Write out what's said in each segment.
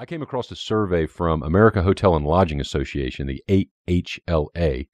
I came across a survey from America Hotel and Lodging Association, the AHLA.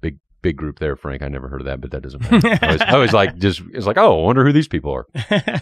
Big big group there, Frank. I never heard of that, but that doesn't matter. I, was, I was like, just it's like, oh, I wonder who these people are.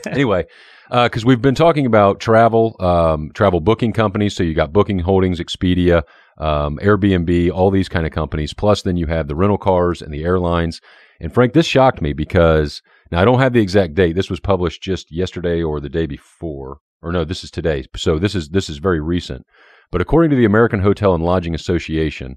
anyway, because we've been talking about travel, um, travel booking companies. So you got Booking Holdings, Expedia, um, Airbnb, all these kind of companies. Plus, then you have the rental cars and the airlines. And Frank, this shocked me because now I don't have the exact date. This was published just yesterday or the day before, or no, this is today. So this is this is very recent. But according to the American Hotel and Lodging Association,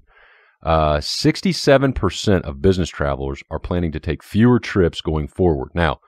uh, 67% of business travelers are planning to take fewer trips going forward. Now,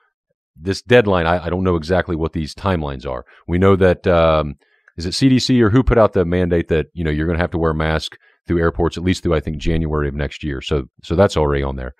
this deadline, I, I don't know exactly what these timelines are. We know that um, is it CDC or who put out the mandate that you know you're going to have to wear a mask through airports at least through I think January of next year. So so that's already on there.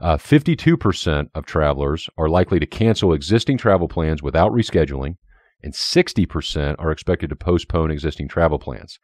Uh, 52% of travelers are likely to cancel existing travel plans without rescheduling, and 60% are expected to postpone existing travel plans.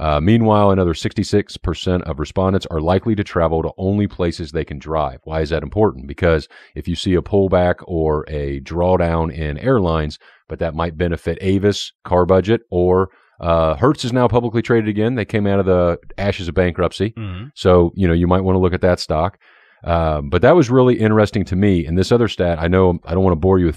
Uh, meanwhile, another 66% of respondents are likely to travel to only places they can drive. Why is that important? Because if you see a pullback or a drawdown in airlines, but that might benefit Avis, car budget, or uh, Hertz is now publicly traded again. They came out of the ashes of bankruptcy. Mm-hmm. So, you know, you might want to look at that stock. Um, but that was really interesting to me. And this other stat, I know I don't want to bore you with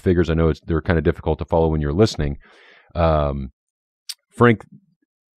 figures. I know they're kind of difficult to follow when you're listening. Um, Frank,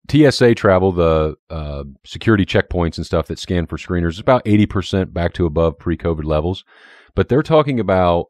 TSA travel, the uh, security checkpoints and stuff that scan for screeners, is about 80% back to above pre COVID levels. But they're talking about,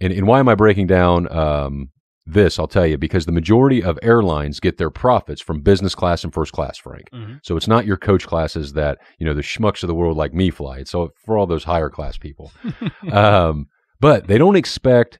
and, and why am I breaking down um, this? I'll tell you, because the majority of airlines get their profits from business class and first class, Frank. Mhm. So it's not your coach classes that, you know, the schmucks of the world like me fly. It's all for all those higher class people. um, but they don't expect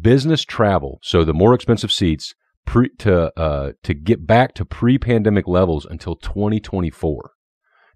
business travel, so the more expensive seats, pre, to uh, to get back to pre-pandemic levels until 2024.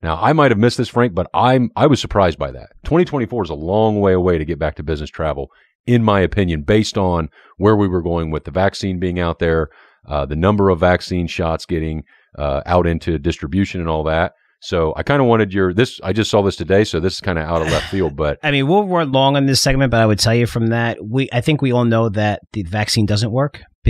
Now, I might have missed this, Frank, but I'm I was surprised by that. 2024 is a long way away to get back to business travel, in my opinion, based on where we were going with the vaccine being out there, uh, the number of vaccine shots getting uh, out into distribution and all that. So I kind of wanted your this. I just saw this today, so this is kind of out of left field. But I mean, we'll run long on this segment, but I would tell you from that, we I think we all know that the vaccine doesn't work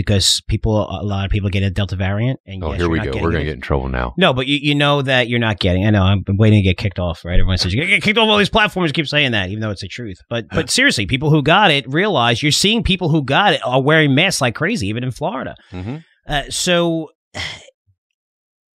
because people, a lot of people get a Delta variant. And oh, yes, here we go. We're gonna get in trouble now. No, but you, you know that you're not getting. I know. I'm waiting to get kicked off. Right? Everyone says you're gonna get kicked off all these platforms. Keep saying that, even though it's the truth. But but seriously, people who got it realize you're seeing people who got it are wearing masks like crazy, even in Florida. hmm Uh, so,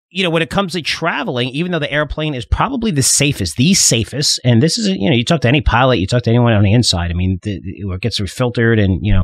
you know, when it comes to traveling, even though the airplane is probably the safest, the safest, and this is, you know, you talk to any pilot, you talk to anyone on the inside. I mean, the- it gets filtered and you know,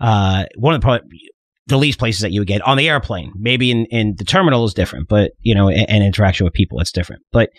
uh, one of the probably the least places that you would get on the airplane. Maybe in in the terminal is different, but you know, and, interaction with people, it's different. But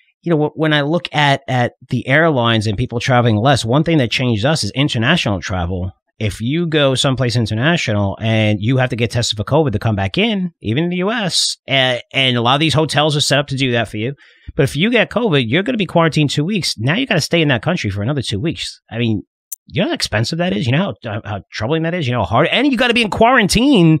you know, when I look at at the airlines and people traveling less, one thing that changed us is international travel if you go someplace international and you have to get tested for COVID to come back in, even in the US, and, and a lot of these hotels are set up to do that for you. But if you get COVID, you're going to be quarantined two weeks. Now you got to stay in that country for another two weeks. I mean, you know how expensive that is? You know how, how troubling that is? You know how hard? And you got to be in quarantine.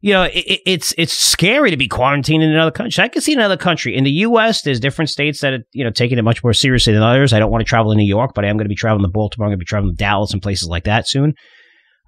You know, it, it- it's it's scary to be quarantined in another country. I can see another country. In the U.S., there's different states that are, you know, taking it much more seriously than others. I don't want to travel to New York, but I am going to be traveling to Baltimore. I'm going to be traveling to Dallas and places like that soon.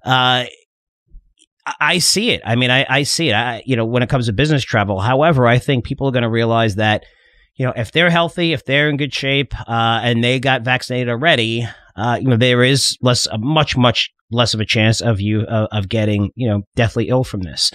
Uh, I- I see it. I mean, I, I see it. I, you know, when it comes to business travel. However, I think people are going to realize that, you know, if they're healthy, if they're in good shape, uh, and they got vaccinated already, uh, you know, there is less, a much, much less of a chance of you uh, of getting, you know, deathly ill from this.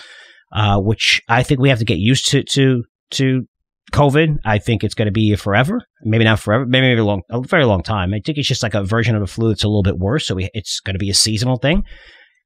Uh, which I think we have to get used to to to COVID. I think it's going to be here forever. Maybe not forever. Maybe, a long, a very long time. I think it's just like a version of the flu that's a little bit worse. So we, it's going to be a seasonal thing.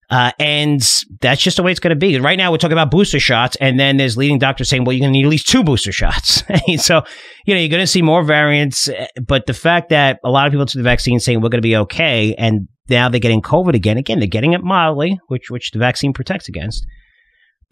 Uh, and that's just the way it's going to be. Right now, we're talking about booster shots, and then there's leading doctors saying, well, you're going to need at least two booster shots. so, you know, you're going to see more variants. eh, But the fact that a lot of people took the vaccine saying we're going to be okay, and now they're getting COVID again, again, they're getting it mildly, which, which the vaccine protects against.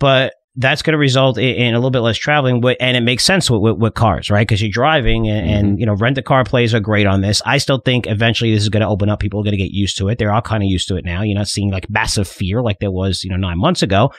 But that's going to result in, a little bit less traveling, and it makes sense with, with, with cars, right? Because you're driving, and, and you know, rent a car plays are great on this. I still think eventually this is going to open up. People are going to get used to it. They're all kind of used to it now. You're not seeing like massive fear like there was, you know, nine months ago.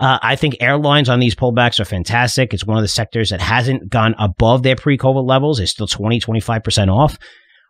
Uh, I think airlines on these pullbacks are fantastic. It's one of the sectors that hasn't gone above their pre-COVID levels. It's still 20, 25% off.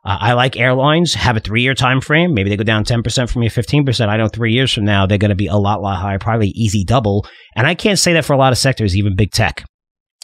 Uh, I like airlines have a three year time frame. Maybe they go down 10% from you, 15%. I know three years from now, they're going to be a lot, lot higher, probably easy double. And I can't say that for a lot of sectors, even big tech,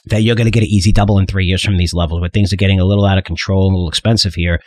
that you're going to get an easy double in three years from these levels where things are getting a little out of control and a little expensive here.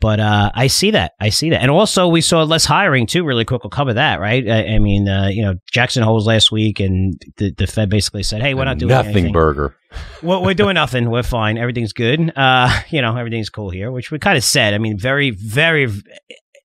But uh, I see that. I see that. And also, we saw less hiring too, really quick. We'll cover that, right? I, I mean, uh, you know, Jackson Holes last week, and the, the Fed basically said, hey, we're not doing nothing anything. burger. we're, we're doing nothing. We're fine. Everything's good. Uh, you know, everything's cool here, which we kind of said. I mean, very, very,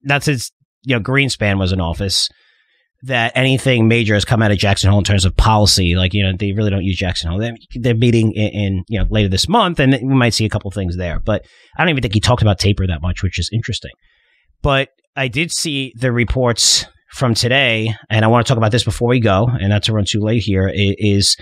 not since, you know, Greenspan was in office that anything major has come out of Jackson Hole in terms of policy. Like, you know, they really don't use Jackson Hole. They're, meeting in, in, you know, later this month, and we might see a couple things there. But I don't even think he talked about taper that much, which is interesting. But I did see the reports from today, and I want to talk about this before we go, and not to run too late here, is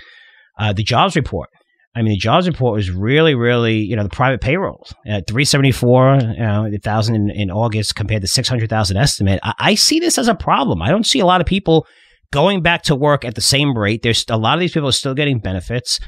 uh, the jobs report. I mean, the jobs report was really, really, you know, the private payrolls at 374, you know, 1,000 in, in, August compared to 600,000 estimate. I, I, see this as a problem. I don't see a lot of people going back to work at the same rate. There's a lot of these people are still getting benefits.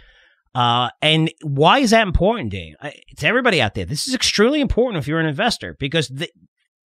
Uh, and why is that important, Dave? To everybody out there, this is extremely important if you're an investor because the,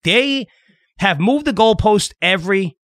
they have moved the goalpost every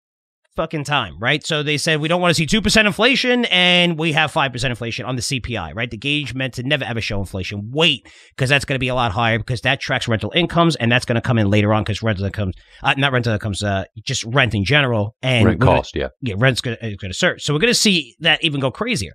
fucking time, right? So they said we don't want to see 2% inflation and we have 5% inflation on the CPI, right? The gauge meant to never ever show inflation. Wait, because that's going to be a lot higher because that tracks rental incomes and that's going to come in later on because rental incomes, uh, not rental incomes, uh, just rent in general. And rent cost, gonna, yeah. Yeah, rent's going to surge. So we're going to see that even go crazier.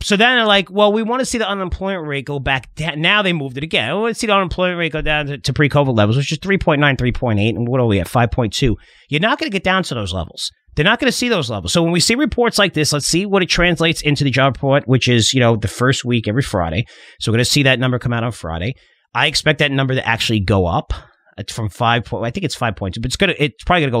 So then they're like, well, we want to see the unemployment rate go back down. Now they moved it again. We want to see the unemployment rate go down to, to pre COVID levels, which is 3.9, 3.8. And what are we at? 5.2. You're not going to get down to those levels. They're not going to see those levels. So when we see reports like this, let's see what it translates into the job report, which is, you know, the first week every Friday. So we're going to see that number come out on Friday. I expect that number to actually go up. It's from five point, I think it's 5.2, but it's going to, it's probably going to go a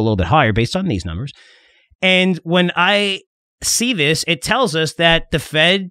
little bit higher based on these numbers. And when I see this, it tells us that the Fed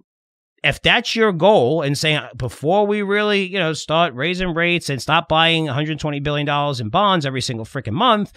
if that's your goal and saying before we really, you know, start raising rates and stop buying 120 billion dollars in bonds every single freaking month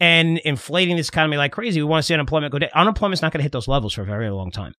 and inflating this economy like crazy, we want to see unemployment go down. Unemployment's not going to hit those levels for a very long time.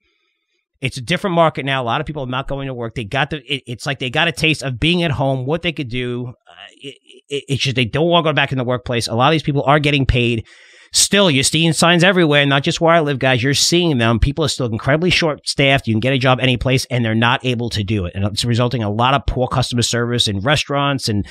It's a different market now. A lot of people are not going to work. They got the. It, it's like they got a taste of being at home, what they could do. Uh, it, it, it's just they don't want to go back in the workplace. A lot of these people are getting paid still you're seeing signs everywhere, not just where I live, guys. You're seeing them. People are still incredibly short staffed. You can get a job any place and they're not able to do it. And it's resulting in a lot of poor customer service in restaurants and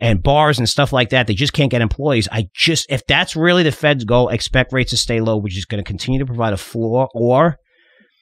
and bars and stuff like that. They just can't get employees. I just if that's really the Fed's goal, expect rates to stay low, which is going to continue to provide a floor or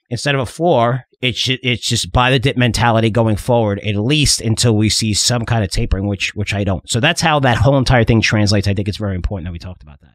instead of a floor, it's it's just buy the dip mentality going forward, at least until we see some kind of tapering, which which I don't. So that's how that whole entire thing translates. I think it's very important that we talked about that.